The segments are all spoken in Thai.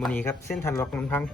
มือนี้ครับเส้นทันล็อกมันพัง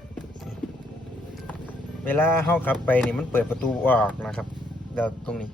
เวลาเข้าขับไปนี่มันเปิดประตูออกนะครับเดี๋ยวตรงนี้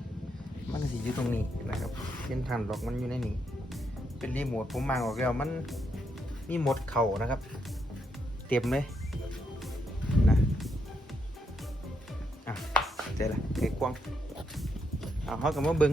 มันสิอยู่ตรงนี้นะครับ เส้นทันล็อกมันอยู่ในนี้ เป็นรีโมทผมมางออกแล้วมันมีหมดเข่านะครับ เต็มเลยนะอะเจ๊ละเกกว้างเอาเขากับมาเบิง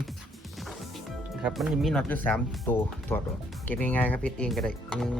ครับมันจะมีน็อตอยู่สามตัวถอดออกเก็บง่ายๆครับพิดเองก็ได้หนึ่ง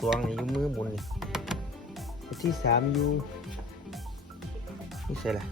สองนี่อยู่มือหมุนนี่ตัวที่สามอยู่นี่ใส่ละ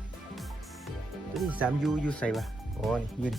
ตัวที่สามอยู่อยู่ใส่ปะโอ้ยยืน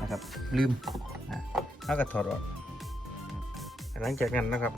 นะครับ ลืมอะเขาก็ถอดออกหลังจากนั้นนะครับ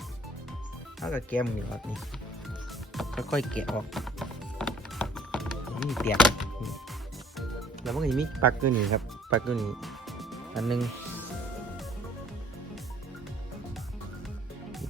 เขาก็แกะมนี่ออกนี่ค่อยๆแกะออกนี่เตียกแล้วมันก็มีปลักตัวนี้ครับปลักตัวนี้อันหนึง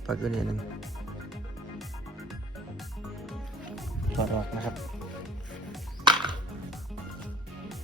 ปลักตัวนี้อันหนึงถอดออกนะครับ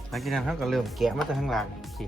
หลังจากนั้นเขาก็เริ่มแกะมาจากข้างล่างสิ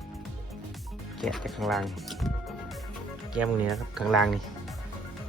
แกะจากข้างล่าง แก้มตรงนี้นะครับข้างล่างนี่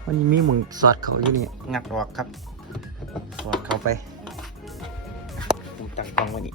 มันมีหมึงสอดเขาอยู่นี่งัดออกครับสอดเขาไปผมตั้งกล้องไว้นี่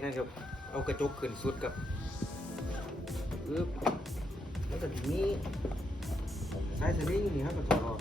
แล้วจากนั้นก็เอากระจกขึ้นสุดกับปึ๊บแล้วก็ทีนี้สายสลิงนี่ครับก็ถอดออก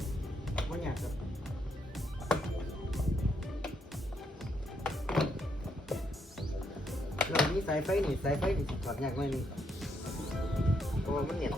ว่าอยากครับเรามีสายไฟนี่สายไฟนี่ถอดยากหน่อยนึงเพราะว่ามันเหนียว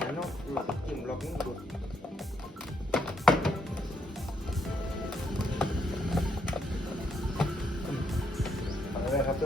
แล้วเนาะหลักจิ้มล็อกมันดุด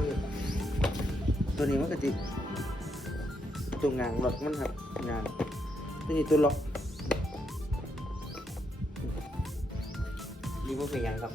ตัวนี้ตัวนี้มันก็จิตัวงางล็อกมันครับงางตัวนี้ตัวล็อกนี่พวกเป็นหยังครับ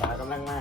ตากำลังมา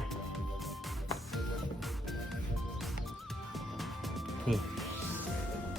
นี่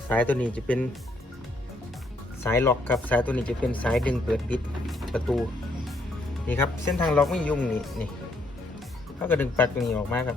สายตัวนี้จะเป็นสายล็อกครับสายตัวนี้จะเป็นสายดึงเปิดปิดประตูนี่ครับเส้นทางล็อกไม่ยุ่งนี่นี่เขาก็ดึงปลั๊กตัวนี้ออกมาครับ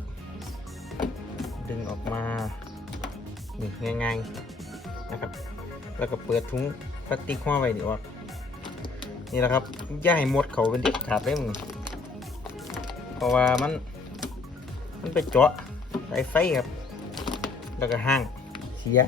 ดึงออกมานี่ง่ายๆนะครับ แล้วก็เปิดถุงพลาสติกห่อไว้นี่ออกนี่แหละครับย่าให้หมดเขาเป็นเด็ดขาดเลยมึงเพราะว่ามันมันไปเจาะสายไฟครับ แล้วก็ห้างเสีย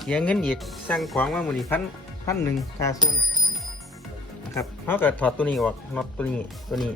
เสียเงินอีกสร้างขวางมาหมดอีกพันพันหนึ่งค่าส่งนะครับเขาก็ถอดตัวนี้ออกน็อตตัวนี้ตัวนี้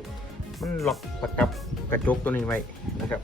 มันล็อกประกับกระจกตัวนี้ไว้นะครับ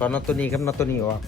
ตอนน็อตตัวนี้กับน็อตตัวนี้ออก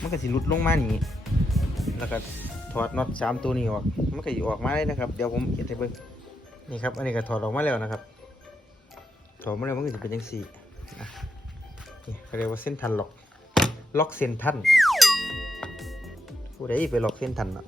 มันก็สิหลุดลงมานี่แล้วก็ถอดน็อตสามตัวนี้ออก มันก็สิออกมาเลยนะครับ เดี๋ยวผมเขียนให้เบิ่งนี่ครับ อันนี้ก็ถอดออกมาแล้วนะครับ ถอดมาแล้วมันก็จะเป็นยังสี่นะนี่เขาเรียกว่าเส้นทันล็อก ล็อกเส้นทันผู้ใดไปล็อกเส้นทันเนาะ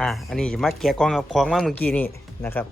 อะอันนี้จะมาแกะกล่องกับของมาเมื่อกี้นี่นะครับ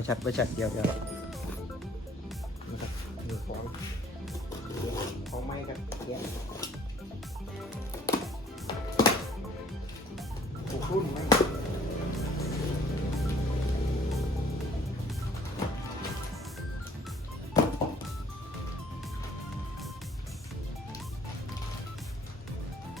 บริษัทบริษัทเดียวเดียวนะครับมีของของไม้กันเขียนถูกรุ่นไหม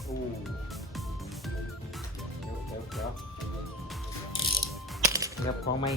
โอ้เดี๋ยวเดี๋ยวเดี๋ยวเดี๋ยวของไม้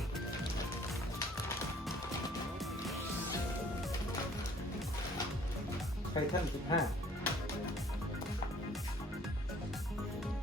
ไททันสิบห้า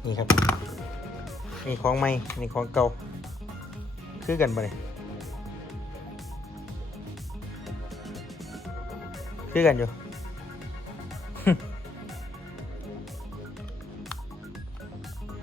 นี่ครับ นี่ของใหม่ นี่ของเก่า คือกันปะเนี่ยคือกันอยู่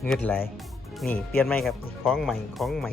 เงืดไหลยนี่เปลี่ยนไหมครับนี่ของใหม่ของใหม่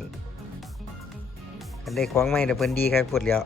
อันได้ของใหม่แต่เพิ่นดีครับพูดแล้ว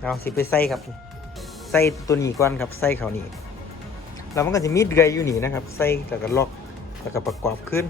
เราสิไปใส่ครับ ใส่ตัวนี้ก่อนครับ ใส่เขานี่แล้วมันก็จะมีเดือยอยู่นี่นะครับ ใส่แล้วก็ล็อกแล้วก็ประกอบขึ้น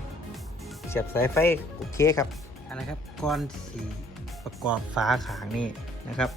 เสียบสายไฟโอเคครับอันนะครับก่อนสีประกอบฝาขางนี่นะครับ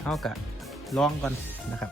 เท่ากับลองก่อนนะครับ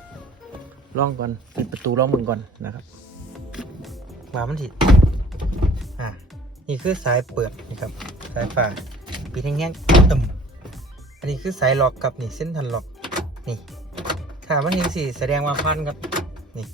ลองก่อนปิดประตูลองมือก่อนนะครับว่ามันถิอ่านี่คือสายเปิดนี่ครับสายฝาปิดแห้งๆตึมอันนี้คือสายล็อกครับนี่เส้นทันล็อกนี่ ถ้ามันยังสีแสดงว่าพันครับ นี่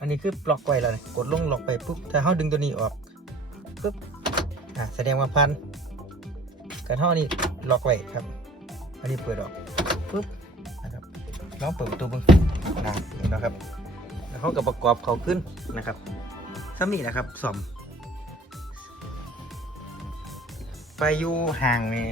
อันนี้คือล็อกไว้แล้วนะกดลงล็อกไปปุ๊บ ถ้าเขาดึงตัวนี้ออกปุ๊บ อะแสดงว่าพันกระท่านี้ล็อกไว้ครับ อันนี้เปิดออกปุ๊บนะครับลองเปิดประตูเบึงอะเห็นแล้วครับ แล้วเขากับประกอบเขาขึ้นนะครับซ้ำนี่นะครับสอมไปอยู่ห่างนี่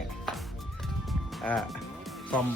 อ่าสอม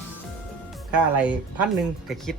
ค่าอะไรพันหนึ่งก็คิด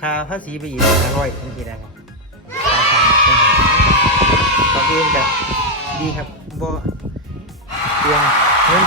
ค่าภาษีไปอีกห้าร้อยนี่คิดได้ครับค่าสามเป็นหาตอนเองก็ดีครับบ่เตียงเงิน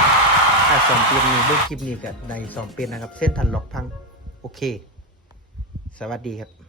ถ้าสองเปียนนี่เบิ่งคลิปนี้กับในสองเปียนนะครับ เส้นทันหลอกพัง โอเค สวัสดีครับ